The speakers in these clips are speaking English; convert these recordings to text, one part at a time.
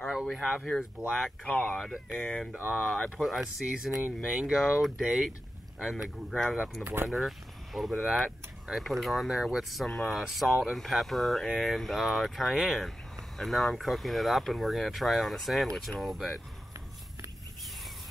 All right, what we have here is black cod, and uh, I put a seasoning mango, date, and the ground it up in the blender. A little bit of that. I put it on there with some uh, salt and pepper and uh, cayenne. And now I'm cooking it up, and we're gonna try it on a sandwich in a little bit.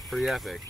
Pretty epic.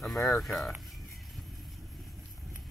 America.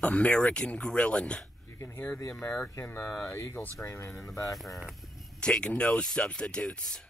American Grillin'. You can hear the American uh, eagle screaming in the background. Take no substitutes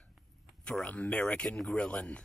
for American grilling.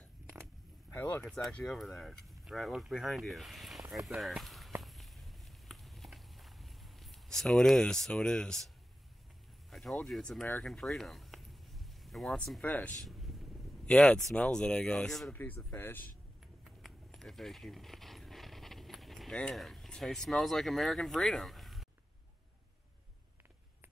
Hey, look, it's actually over there. Right, look behind you. Right there. So it is, so it is. I told you, it's American freedom. It wants some fish. Yeah, it smells it, I guess. I'll give it a piece of fish. If it can. Damn. It smells like American freedom.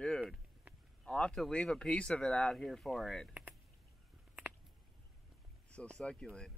Dude. I'll have to leave a piece of it out here for it. So succulent.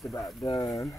Just about done.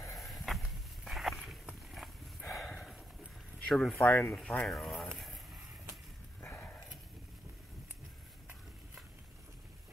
Sure been firing the fire a lot.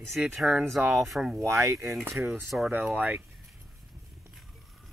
You see it turns all from white into sort of like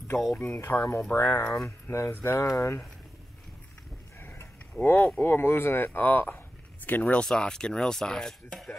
golden caramel brown. And then it's done. Oh, oh, I'm losing it. Oh. It's getting real soft, it's getting real Yeah, soft. it's, it's done.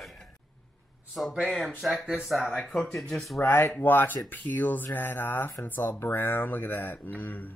So bam, check this out. I cooked it just right. Watch it peels right off and it's all brown. Look at that. Mm.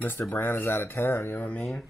Mr. Brown is out of town, you know what I mean?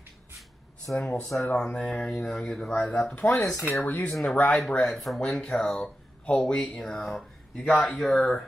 So then we'll set it on there, you know, get it divided up. The point is here, we're using the rye bread from Winco, whole wheat, you know. You got your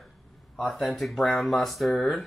authentic brown mustard,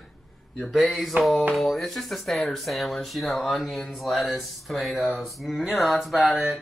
your basil. It's just a standard sandwich, you know, onions, lettuce, tomatoes. Mm, You know, that's about it.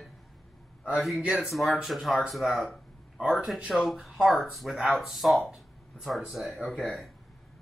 Uh, if you can get it, some artichoke hearts without artichoke hearts without salt. That's hard to say. Okay.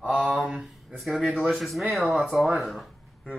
Um, it's gonna be a delicious meal. That's all I know. Hmm.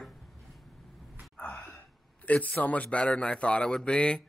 It's so much better than I thought it would be,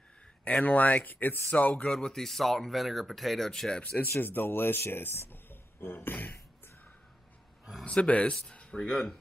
and like it's so good with these salt and vinegar potato chips. It's just delicious. it's the best. Pretty good.